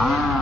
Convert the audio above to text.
啊。